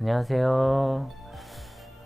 안녕하세요.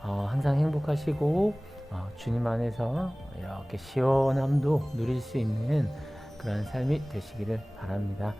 어, 항상 행복하시고 어, 주님 안에서 이렇게 시원함도 누릴 수 있는 그런 삶이 되시기를 바랍니다.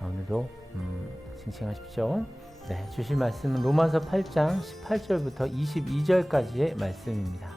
어, 오늘도 음, 싱싱하십시오. 네, 주실 말씀은 로마서 8장 18절부터 22절까지의 말씀입니다.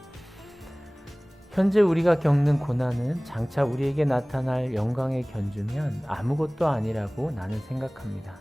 현재 우리가 겪는 고난은 장차 우리에게 나타날 영광의 견주면 아무것도 아니라고 나는 생각합니다.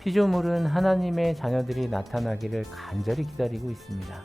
피조물은 하나님의 자녀들이 나타나기를 간절히 기다리고 있습니다.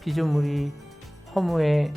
피조물이 허무에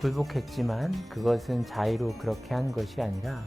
굴복했지만 그것은 자의로 그렇게 한 것이 아니라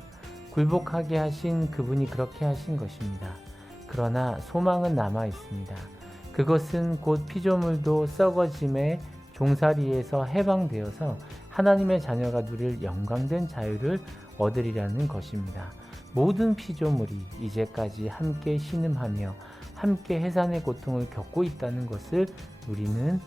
굴복하게 하신 그분이 그렇게 하신 것입니다. 그러나 소망은 남아 있습니다. 그것은 곧 피조물도 썩어짐의 종살이에서 해방되어서 하나님의 자녀가 누릴 영광된 자유를 얻으리라는 것입니다. 모든 피조물이 이제까지 함께 신음하며 함께 해산의 고통을 겪고 있다는 것을 우리는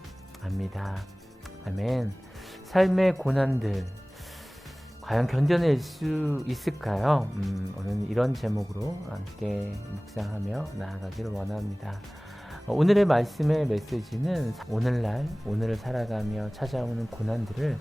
압니다. 아멘. 삶의 고난들 과연 견뎌낼 수 있을까요? 음, 오늘 이런 제목으로 함께 묵상하며 나아가기를 원합니다. 어, 오늘의 말씀의 메시지는 오늘날 오늘을 살아가며 찾아오는 고난들을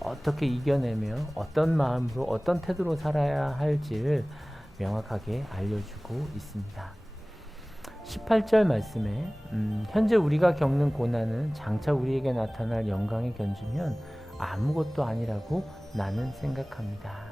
어떻게 이겨내며 어떤 마음으로 어떤 태도로 살아야 할지를 명확하게 알려주고 있습니다. 18절 말씀에 음, 현재 우리가 겪는 고난은 장차 우리에게 나타날 영광의 견주면 아무것도 아니라고 나는 생각합니다.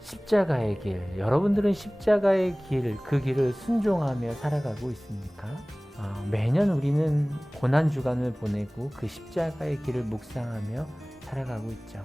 십자가의 길, 여러분들은 십자가의 길, 그 길을 순종하며 살아가고 있습니까? 아, 매년 우리는 고난 주간을 보내고 그 십자가의 길을 묵상하며 살아가고 있죠.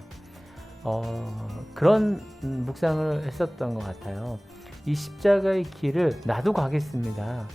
어, 그런 음, 묵상을 했었던 것 같아요. 이 십자가의 길을 나도 가겠습니다.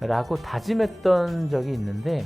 라고 다짐했던 적이 있는데,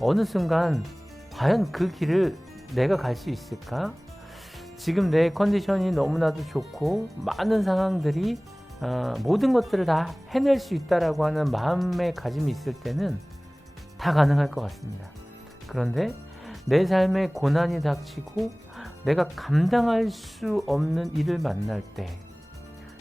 어느 순간, 과연 그 길을 내가 갈 수 있을까? 지금 내 컨디션이 너무나도 좋고, 많은 상황들이, 어, 모든 것들을 다 해낼 수 있다라고 하는 마음의 가짐이 있을 때는 다 가능할 것 같습니다. 그런데 내 삶에 고난이 닥치고 내가 감당할 수 없는 일을 만날 때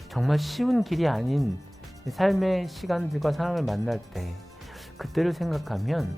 정말 쉬운 길이 아닌 삶의 시간들과 상황을 만날 때 그때를 생각하면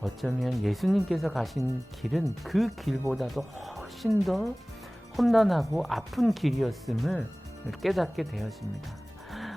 어쩌면 예수님께서 가신 길은 그 길보다도 훨씬 더 험난하고 아픈 길이었음을 깨닫게 되었습니다.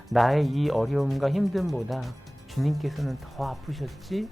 나의 이 어려움과 힘듦보다 주님께서는 더 아프셨지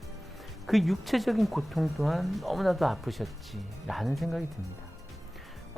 그 육체적인 고통 또한 너무나도 아프셨지 라는 생각이 듭니다.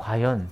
과연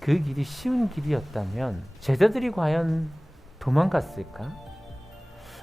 그 길이 쉬운 길이었다면 제자들이 과연 도망갔을까?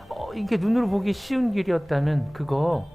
어, 이게 눈으로 보기 쉬운 길이었다면 그거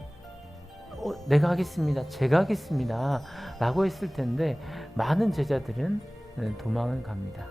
어, 내가 하겠습니다. 제가 하겠습니다. 라고 했을 텐데 많은 제자들은 네, 도망을 갑니다.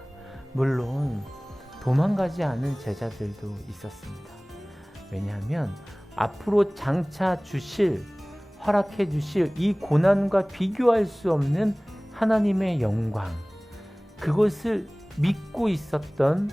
물론 도망가지 않은 제자들도 있었습니다. 왜냐하면 앞으로 장차 주실 허락해 주실 이 고난과 비교할 수 없는 하나님의 영광 그것을 믿고 있었던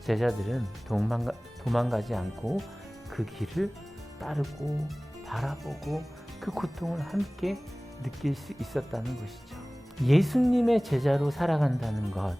제자들은 도망가, 도망가지 않고 그 길을 따르고 바라보고 그 고통을 함께 느낄 수 있었다는 것이죠. 예수님의 제자로 살아간다는 것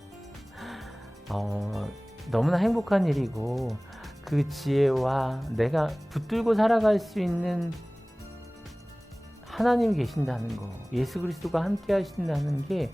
어, 너무나 행복한 일이고 그 지혜와 내가 붙들고 살아갈 수 있는 하나님이 계신다는 거, 예수 그리스도가 함께 하신다는 게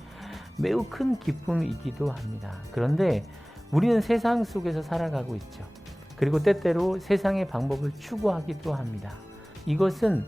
매우 큰 기쁨이기도 합니다. 그런데 우리는 세상 속에서 살아가고 있죠. 그리고 때때로 세상의 방법을 추구하기도 합니다. 이것은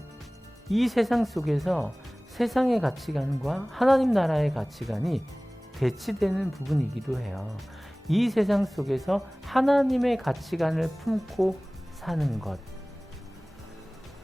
이 세상 속에서 세상의 가치관과 하나님 나라의 가치관이 대치되는 부분이기도 해요. 이 세상 속에서 하나님의 가치관을 품고 사는 것.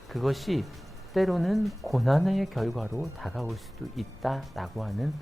그것이 때로는 고난의 결과로 다가올 수도 있다라고 하는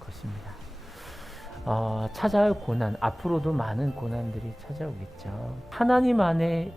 것입니다. 어, 찾아올 고난, 앞으로도 많은 고난들이 찾아오겠죠. 하나님 안에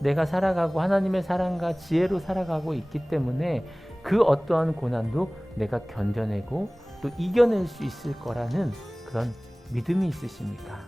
내가 살아가고 하나님의 사랑과 지혜로 살아가고 있기 때문에 그 어떠한 고난도 내가 견뎌내고 또 이겨낼 수 있을 거라는 그런 믿음이 있으십니까?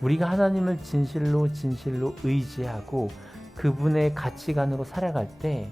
우리가 하나님을 진실로 진실로 의지하고 그분의 가치관으로 살아갈 때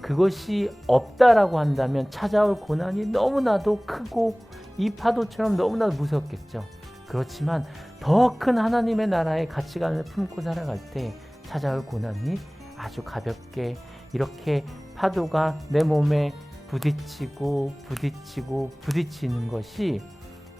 그것이 없다라고 한다면 찾아올 고난이 너무나도 크고 이 파도처럼 너무나 무섭겠죠. 그렇지만 더 큰 하나님의 나라의 가치관을 품고 살아갈 때 찾아올 고난이 아주 가볍게 이렇게 파도가 내 몸에 부딪히고 부딪히고 부딪히는 것이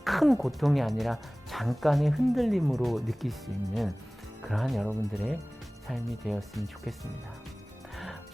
큰 고통이 아니라 잠깐의 흔들림으로 느낄 수 있는 그러한 여러분들의 삶이 되었으면 좋겠습니다.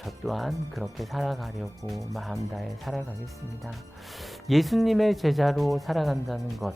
저 또한 그렇게 살아가려고 마음 다해 살아가겠습니다. 예수님의 제자로 살아간다는 것,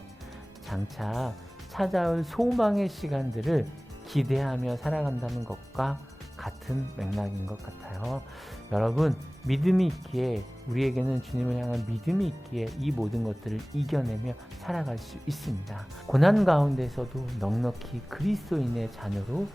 장차 찾아올 소망의 시간들을 기대하며 살아간다는 것과 같은 맥락인 것 같아요. 여러분, 믿음이 있기에 우리에게는 주님을 향한 믿음이 있기에 이 모든 것들을 이겨내며 살아갈 수 있습니다. 고난 가운데서도 넉넉히 그리스도인의 자녀로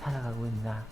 살아가고 있나?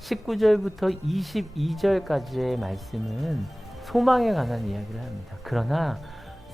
19절부터 22절까지의 말씀은 소망에 관한 이야기를 합니다. 그러나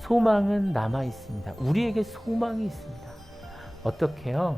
소망은 남아 있습니다. 우리에게 소망이 있습니다. 어떻게요?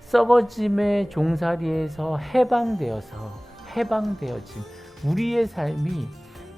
썩어짐의 종살이에서 해방되어서 해방되어진 우리의 삶이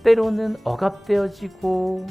때로는 억압되어지고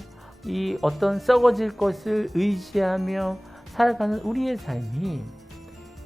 이 어떤 썩어질 것을 의지하며 살아가는 우리의 삶이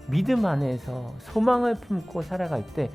믿음 안에서 소망을 품고 살아갈 때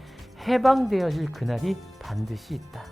해방되어질 그날이 반드시 있다.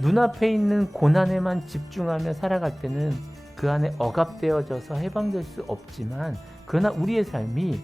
눈앞에 있는 고난에만 집중하며 살아갈 때는 그 안에 억압되어져서 해방될 수 없지만 그러나 우리의 삶이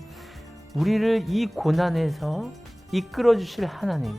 우리를 이 고난에서 이끌어 주실 하나님,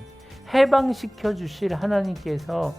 해방시켜 주실 하나님께서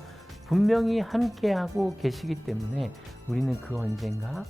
분명히 함께하고 계시기 때문에 우리는 그 언젠가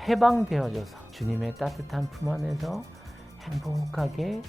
해방되어져서 주님의 따뜻한 품 안에서 행복하게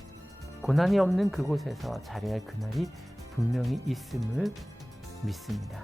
고난이 없는 그곳에서 자리할 그날이 분명히 있음을 믿습니다.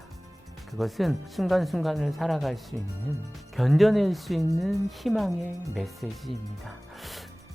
그것은 순간순간을 살아갈 수 있는 견뎌낼 수 있는 희망의 메시지입니다.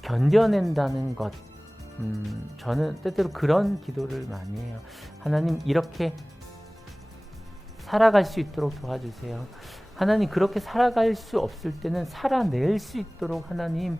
견뎌낸다는 것, 음, 저는 때때로 그런 기도를 많이 해요. 하나님 이렇게 살아갈 수 있도록 도와주세요. 하나님 그렇게 살아갈 수 없을 때는 살아낼 수 있도록 하나님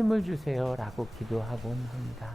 힘을 주세요라고 기도하곤 합니다.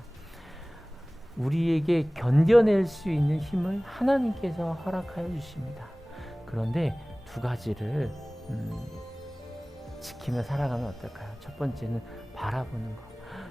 우리에게 견뎌낼 수 있는 힘을 하나님께서 허락하여 주십니다. 그런데 두 가지를 음, 지키며 살아가면 어떨까요? 첫 번째는 바라보는 것.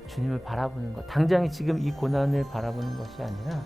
주님을 바라보는 것. 당장에 지금 이 고난을 바라보는 것이 아니라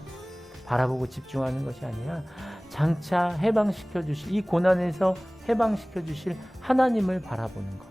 바라보고 집중하는 것이 아니라 장차 해방시켜 주실 이 고난에서 해방시켜 주실 하나님을 바라보는 것.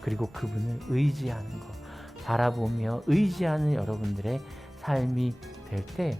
그리고 그분을 의지하는 것. 바라보며 의지하는 여러분들의 삶이 될 때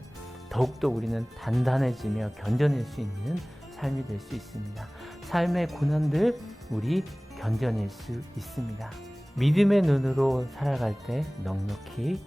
더욱더 우리는 단단해지며 견뎌낼 수 있는 삶이 될 수 있습니다. 삶의 고난들 우리 견뎌낼 수 있습니다. 믿음의 눈으로 살아갈 때 넉넉히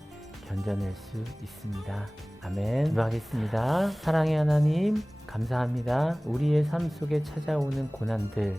견뎌낼 수 있습니다. 아멘. 기도하겠습니다. 사랑의 하나님, 감사합니다. 우리의 삶 속에 찾아오는 고난들,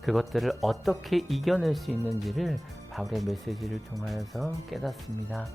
그것들을 어떻게 이겨낼 수 있는지를 바울의 메시지를 통하여서 깨닫습니다.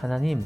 하나님,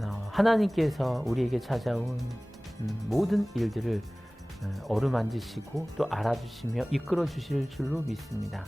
어, 하나님께서 우리에게 찾아온 음, 모든 일들을 어, 어루만지시고 또 알아주시며 이끌어 주실 줄로 믿습니다.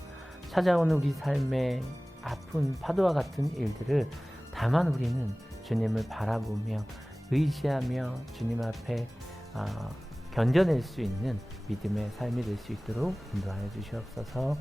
찾아오는 우리 삶의 아픈 파도와 같은 일들을 다만 우리는 주님을 바라보며 의지하며 주님 앞에 어, 견뎌낼 수 있는 믿음의 삶이 될 수 있도록 인도하여 주시옵소서.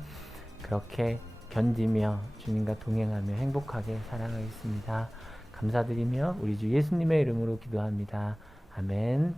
그렇게 견디며 주님과 동행하며 행복하게 살아가겠습니다. 감사드리며 우리 주 예수님의 이름으로 기도합니다. 아멘.